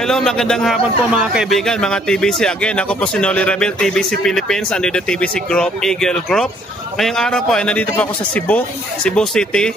Hello, magandang hapon po mga kaibigan, mga TBC. Again, ako po si Noli Rebel, TBC Philippines, under the TBC Group, Eagle Group. Ngayong araw po ay nandito po ako sa Cebu, Cebu City,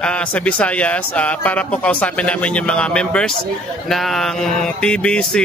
ah, sa Visayas, ah, para po kausapin namin yung mga members ng TBC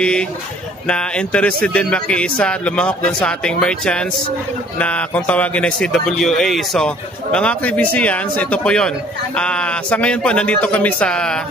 na interested din makiisa, lumahok doon sa ating merchants na kung tawagin ay CWA. So, mga TBCians, ito po yon. Ah, sa ngayon po, nandito kami sa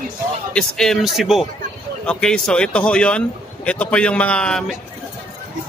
SM Cebu. Okay, so ito ho 'yon. Ito po yung mga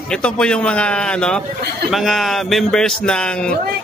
ito po yung mga ano, mga members ng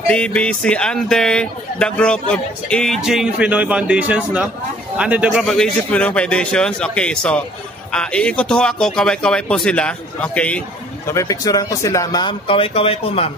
TBC under the group of Aging Pinoy Foundations, no? Under the group of Aging Pinoy Foundations. Okay, so ah iikot ho ako, kaway-kaway po sila. Okay? So may picturean ko sila, ma'am. Kaway-kaway po, ma'am.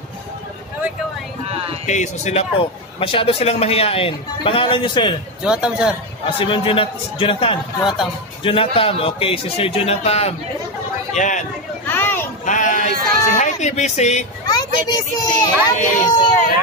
Okay, so sila po. Masyado silang mahihain. Pangalan niyo, sir? Jonathan, sir. Ah, si Ma'am Jonat- Jonathan. Jonathan. Jonathan, okay, si Sir Jonathan. Yan. Hi! Hi. Si Hi TBC. Hi, TBC! Okay.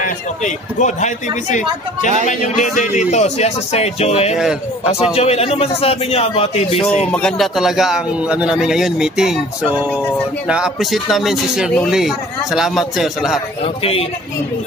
Yes, okay. Good. Hi TBC. Siya naman yung leader dito. Siya si Sir Joel. O, si Joel, ano masasabi niyo about TBC? So maganda talaga ang ano namin ngayon meeting. So na-appreciate namin si Sir Nuli. Salamat sir sa lahat. Okay.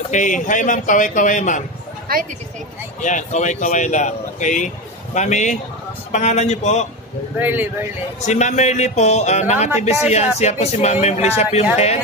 Okay. Hi ma'am, kaway-kaway ma'am. Hi, TBC. Yan, kaway-kaway lang. Okay. Mami, pangalan niyo po? Burley, Burley. Si Ma'am Merly po, uh, mga TBC yan, siya po si Ma'am Merly, siya po yung head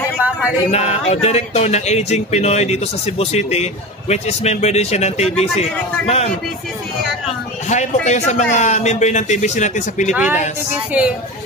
na uh, director ng Aging Pinoy dito sa Cebu City, which is member din siya ng TBC. Ma'am, ano. hi po kayo sa mga member ng TBC natin sa Hi, Pilipinas. TBC.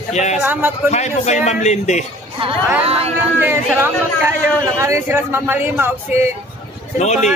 Yes. Salamat ko Hi po kayo, Ma'am Lindy. Hi, Ma'am Lindy. Salamat kayo. Nakari sila sa Mama Lima o si... Noli.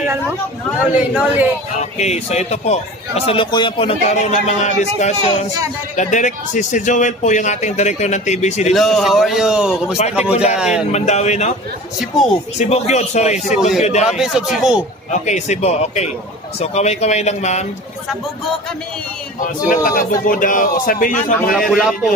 Noli, Noli. Okay, so ito po. Kasalukuyan po nagkaroon ng mga discussions. The direct, si, si Joel po yung ating director ng TBC dito Hello, Cebu. how are you? Kumusta ka mo Particular in dyan? Mandawi, no? Cebu. Cebu Gyud, sorry. Cebu Gyud. Province of Cebu. Okay, Cebu. Okay. So, kaway-kaway lang, ma'am. Sa bugo kami. Uh, sila taga-bugo daw. O sabihin nyo sa mga Lapu-Lapu.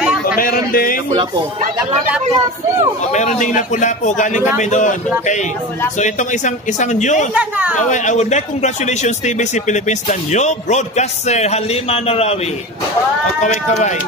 O, meron ding, Wala po. o, meron ding Lapu-Lapu. Galing kami doon. Okay. So, itong isang isang new. Okay, I would like congratulations TBC Philippines, the new broadcaster, Halima Narawi. O, kaway-kaway.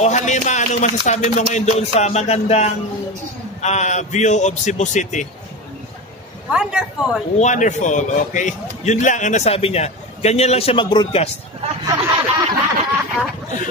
O, Halima, anong masasabi mo ngayon doon sa magandang ah, view of Cebu City? Wonderful. Wonderful. Okay. Yun lang ang nasabi niya. Ganyan lang siya mag-broadcast.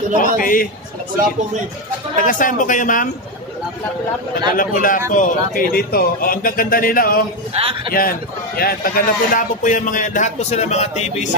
Okay. Taga saan po kayo, ma'am? Taga Lapu-Lapu. Okay, dito. Oh, ang gaganda nila, oh. Yan. Yan. Taga Lapu-Lapu po yung mga, lahat po sila mga TBC.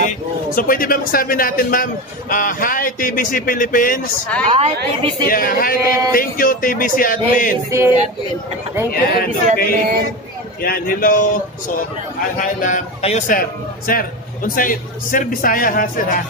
So, pwede ba magsabi natin, ma'am, ah, hi, TBC Philippines. Hi, TBC. Yeah, hi, thank you, TBC admin. Thank you, Yan, TBC okay. admin. Yan, hello. So, hi, hi lang. Kayo, sir. Sir, unsay, sir Bisaya ha, sir ha.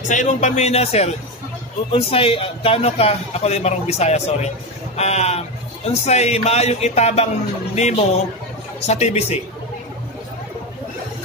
Sa imong pamina, sir, un- unsay, uh, kano ka, ako din marong Bisaya, sorry. Ah, unsay maayong itabang nimo sa TBC?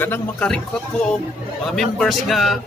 kanang makarekrut ko mga members nga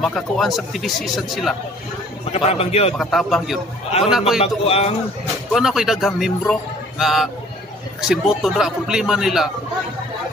makakuan sa TBC sad sila. Makatabang yun. Makatabang yun. Ako mabago ang kung ako daghang membro nga sinboton ra problema nila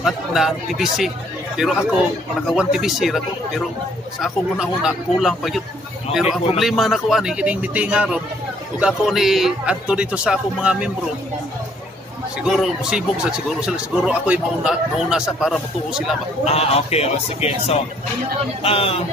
at na TBC. Pero ako naka one TBC ra ko pero sa ako muna una kulang pa yun. Pero ang problema na ko ani kining meeting aron ug ako ni adto dito sa akong mga membro siguro sibog sa siguro sila siguro ako yung mauna mauna sa para matuo sila ba Ah, okay. O, sige. So, ah,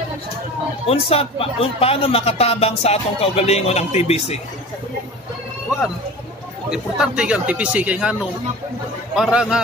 unsa, pa, un, paano makatabang sa atong kaugalingon ang TBC? Kuan, importante ang TPC kay ngano para nga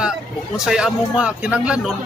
kung say amo ma kinanglanon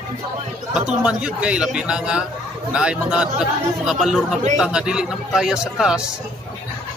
patuman yun kay labi na nga naay mga dagko mga balor nga butang nga dili na kaya sa kas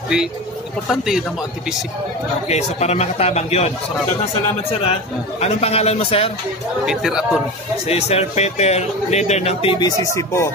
di importante na mo ang TPC Okay, so para makatabang yun. So, daghang salamat, sir. ha? Anong pangalan mo, sir? Peter Aton Si Sir Peter, leader ng TBC Cebu.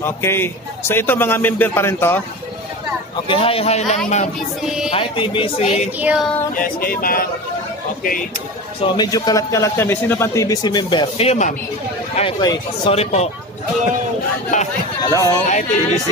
Okay. So, ito mga member pa rin to? Okay, hi, hi lang, ma'am. Hi, TBC. Thank you. Yes, hey, ma'am. Okay. So, medyo kalat-kalat kami. Sino pang TBC member? Kayo, ma'am. Ay, okay. Sorry po. Hello. Hello. Hi, TBC.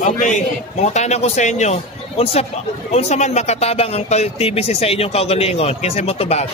Okay. Mungutanan ko sa inyo. Unsa unsa man makatabang ang TBC sa inyong kaugalingon? Kinsa mo tubag?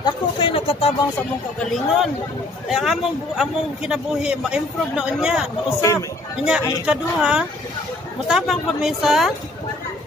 Dako kay nakatabang sa among kagalingon. Ay ang among among kinabuhi ma-improve na unya. Okay, Unya ang ikaduha, mutabang kami sa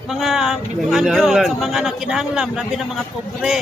mga ano, sa mga nakinahanglan, labi ng mga pobre.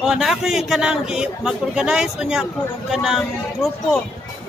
O na ako kanang gi- mag-organize unya ako og kanang grupo.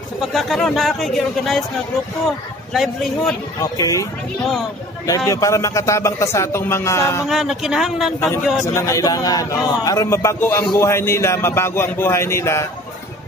Sa pagkakaroon na ako gi-organize nga grupo, livelihood. Okay. O, Dahil yun, para makatabang ta sa atong mga sa mga nakinahanglan pag yun. sa mga ilangan. Oh. Aron mabago ang buhay nila, mabago ang buhay nila,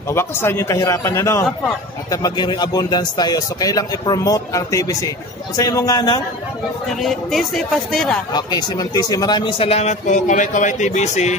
mawakasan yung kahirapan na no. Opo. At maging abundance tayo. So kailang i-promote ang TBC. Sa imo nga nang? TC Pastera. Okay, si Ma'am TC, maraming salamat po. Kaway-kaway TBC.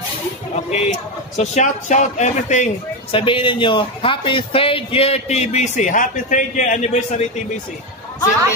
Okay. So shout, shout everything. Sabihin niyo happy third year TBC. Happy third year anniversary TBC. Sige.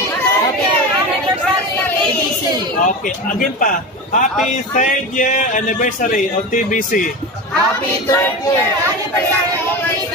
Okay, again pa. Happy third year anniversary of TBC. Happy third year anniversary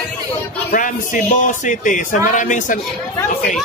From Cebu City. So maraming sal- Okay.